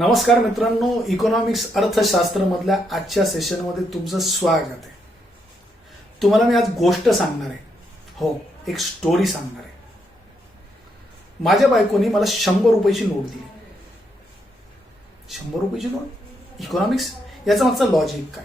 नमस्कार मित्रांनो इकॉनॉमिक्स अर्थशास्त्र मधल्या आजच्या सेशनमध्ये तुमचं स्वागत आहे. तुम्हाला मी आज गोष्ट सांगणार आहे. हो एक स्टोरी सांगणार आहे. माझ्या बायकोनी मला शंभर रुपयाची नोट दिली. शंभर रुपयाची नोट? इकॉनॉमिक्स याचा मागचा लॉजिक काय?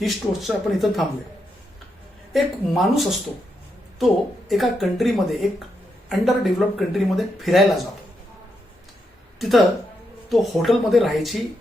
ही स्टोरी आपण इथं थांबूया. एक माणूस असतो तो एका कंट्रीमध्ये एक अंडर डेव्हलप कंट्रीमध्ये फिरायला जातो. तिथं तो हॉटेलमध्ये राहायची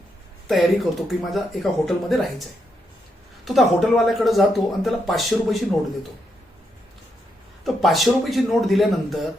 तयारी करतो की माझा एका हॉटेलमध्ये राहायचं आहे तो त्या हॉटेलवाल्याकडे जातो आणि त्याला पाचशे रुपयाची नोट देतो. तर पाचशे रुपयाची नोट दिल्यानंतर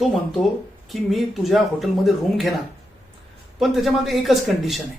तो म्हणतो की मी तुझ्या हॉटेलमध्ये रूम घेणार. पण त्याच्यामध्ये एकच कंडिशन आहे.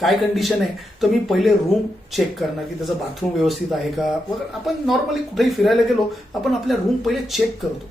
काय कंडिशन आहे? तर मी पहिले रूम चेक करणार की त्याचं बाथरूम व्यवस्थित आहे का? वगैरे आपण नॉर्मली कुठेही फिरायला गेलो आपण आपल्या रूम पहिले चेक करतो.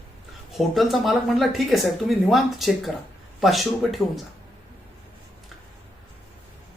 हॉटेलचा मालक म्हटला ठीक आहे साहेब तुम्ही निवांत चेक करा. पाचशे रुपये ठेवून जा.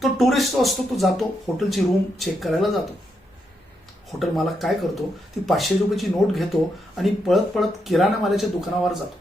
तो टुरिस्ट जो असतो तो जातो. हॉटेलची रूम चेक करायला जातो. हॉटेल मालक काय करतो? ती पाचशे रुपयाची नोट घेतो आणि पळत पळत किराणा मालाच्या दुकानावर जातो.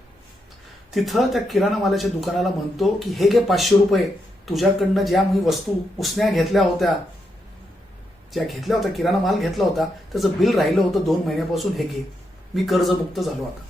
तिथं त्या किराणा मालाच्या दुकानाला म्हणतो की हे घे पाचशे रुपये. तुझ्याकडनं ज्या मी वस्तू उसण्या घेतल्या होत्या ज्या घेतल्या होत्या किराणा माल घेतला होता त्याचं बिल राहिलं होतं दोन महिन्यापासून हे घे. मी कर्जमुक्त झालो आता.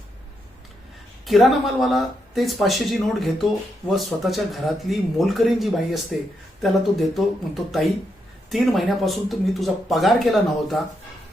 किराणा मालवाला तेच पाचशेची नोट घेतो व स्वतःच्या घरातली मोलकरीण जी बाई असते त्याला तो देतो म्हणतो ताई तीन महिन्यापासून तर मी तुझा पगार केला नव्हता.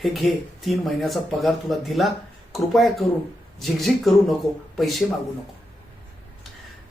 हे घे तीन महिन्याचा पगार तुला दिला. कृपया करून झिकझिक करू नको पैसे मागू नको.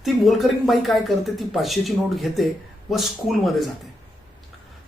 ती मोलकरीण बाई काय करते ती पाचशेची नोट घेते व स्कूलमध्ये जाते.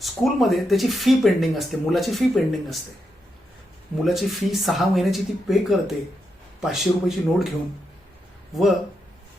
स्कूलमध्ये त्याची फी पेंडिंग असते मुलाची फी पेंडिंग असते. मुलाची फी सहा महिन्याची ती पे करते पाचशे रुपयाची नोट घेऊन. व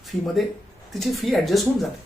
फीमध्ये तिची फी ऍडजस्ट होऊन जाते.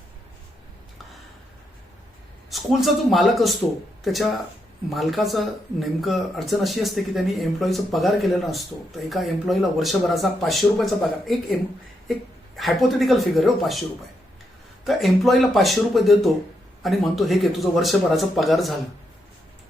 स्कूलचा जो मालक असतो त्याच्या मालकाचं नेमकं अडचण अशी असते की त्यांनी एम्प्लॉईचा पगार केलेला नसतो तर एका एम्प्लॉईला वर्षभराचा पाचशे रुपयाचा पगार. एक एम एक हायपोथेटिकल फिगर आहे हो पाचशे रुपये. तर एम्प्लॉईला पाचशे रुपये देतो आणि म्हणतो हे घे तुझं वर्षभराचा पगार झाला.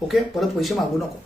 ओके? परत पैसे मागू नको.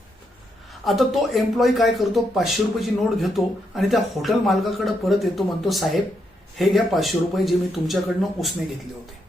आता तो एम्प्लॉई काय करतो? पाचशे रुपयाची नोट घेतो आणि त्या हॉटेल मालकाकडे परत येतो म्हणतो साहेब हे घ्या पाचशे रुपये जे मी तुमच्याकडनं उसने घेतले होते.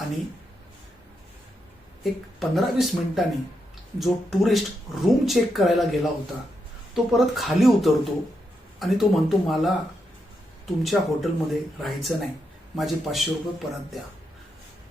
आणि एक पंधरा वीस मिनिटांनी जो टुरिस्ट रूम चेक करायला गेला होता तो परत खाली उतरतो आणि तो म्हणतो मला तुमच्या हॉटेलमध्ये राहायचं नाही. माझे पाचशे रुपये परत द्या.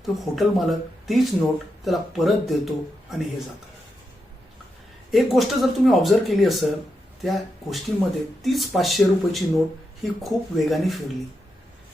तो हॉटेल मालक तीच नोट त्याला परत देतो आणि हे जातं. एक गोष्ट जर तुम्ही ऑब्झर्व केली असेल त्या गोष्टीमध्ये तीच पाचशे रुपयाची नोट ही खूप वेगाने फिरली.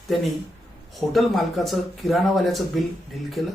त्यांनी हॉटेल मालकाचं किराणावाल्याचं बिल नील केलं.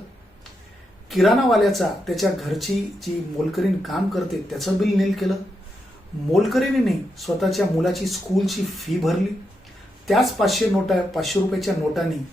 किराणावाल्याचा त्याच्या घरची जी मोलकरीण काम करते त्याचं बिल नील केलं. मोलकरीणीने स्वतःच्या मुलाची स्कूलची फी भरली. त्याच पाचशे नोटा पाचशे रुपयाच्या नोटांनी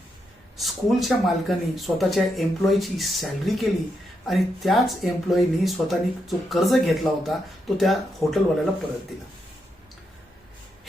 स्कूलच्या मालकाने स्वतःच्या एम्प्लॉईची सॅलरी केली आणि त्याच एम्प्लॉईनी स्वतःनी जो कर्ज घेतला होता तो त्या हॉटेलवाल्याला परत दिला.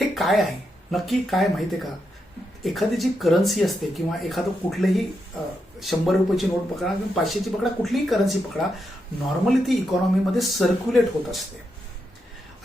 हे काय आहे? नक्की काय माहिती आहे का? एखादी जी करन्सी असते किंवा एखादं कुठलंही शंभर रुपयाची नोट पकडा किंवा पाचशेची पकडा कुठलीही करन्सी पकडा नॉर्मली ती इकॉनॉमीमध्ये सर्क्युलेट होत असते.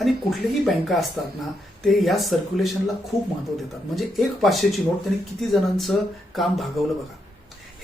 आणि कुठल्याही बँका असतात ना ते या सर्क्युलेशनला खूप महत्त्व देतात. म्हणजे एक पाचशेची नोट त्यांनी किती जणांचं काम भागवलं बघा.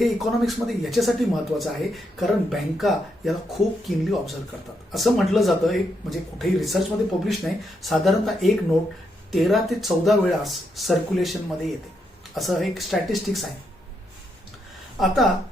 हे इकॉनॉमिक्समध्ये याच्यासाठी महत्वाचं आहे कारण बँका याला खूप किनली ऑब्झर्व करतात. असं म्हटलं जातं एक म्हणजे कुठेही रिसर्चमध्ये पब्लिश नाही. साधारणतः एक नोट तेरा ते चौदा वेळा सर्क्युलेशनमध्ये येते. असं एक स्टॅटिस्टिक्स आहे. आता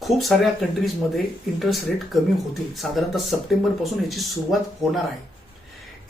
खूप साऱ्या कंट्रीजमध्ये इंटरेस्ट रेट कमी होतील. साधारणतः सप्टेंबरपासून याची सुरुवात होणार आहे.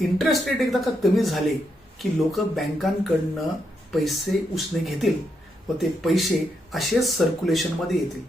इंटरेस्ट रेट एकदा का कमी झाले की लोक बँकांकडनं पैसे उसने घेतील व ते पैसे असेच सर्क्युलेशनमध्ये येतील.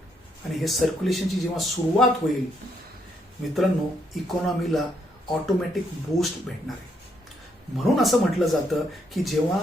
आणि हे सर्क्युलेशनची जेव्हा सुरुवात होईल मित्रांनो इकॉनॉमीला ऑटोमॅटिक बूस्ट भेटणार आहे. म्हणून असं म्हटलं जातं की जेव्हा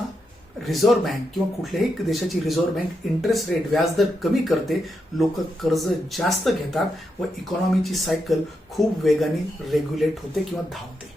रिझर्व्ह बँक किंवा कुठल्याही देशाची रिझर्व्ह बँक इंटरेस्ट रेट व्याजदर कमी करते लोक कर्ज जास्त घेतात व इकॉनॉमीची सायकल खूप वेगाने रेग्युलेट होते किंवा धावते.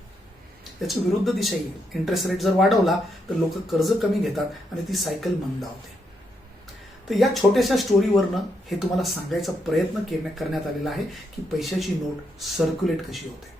त्याची विरुद्ध दिशा येईल इंटरेस्ट रेट जर वाढवला तर लोक कर्ज कमी घेतात आणि ती सायकल मंदावते तर या छोट्याशा स्टोरीवरनं हे तुम्हाला सांगायचा प्रयत्न करण्यात आलेला आहे की पैशाची नोट सर्क्युलेट कशी होते.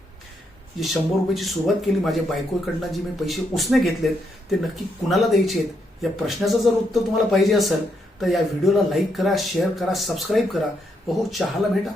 जी शंभर रुपयाची सुरुवात केली माझ्या बायकोकडनं जी मी पैसे उसने घेतलेत ते नक्की कुणाला द्यायचे आहेत या प्रश्नाचं जर उत्तर तुम्हाला पाहिजे असेल तर या व्हिडिओला लाईक करा शेअर करा सबस्क्राईब करा. व हो चहाला भेटा.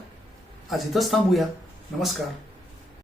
आज इथंच थांबूया. नमस्कार.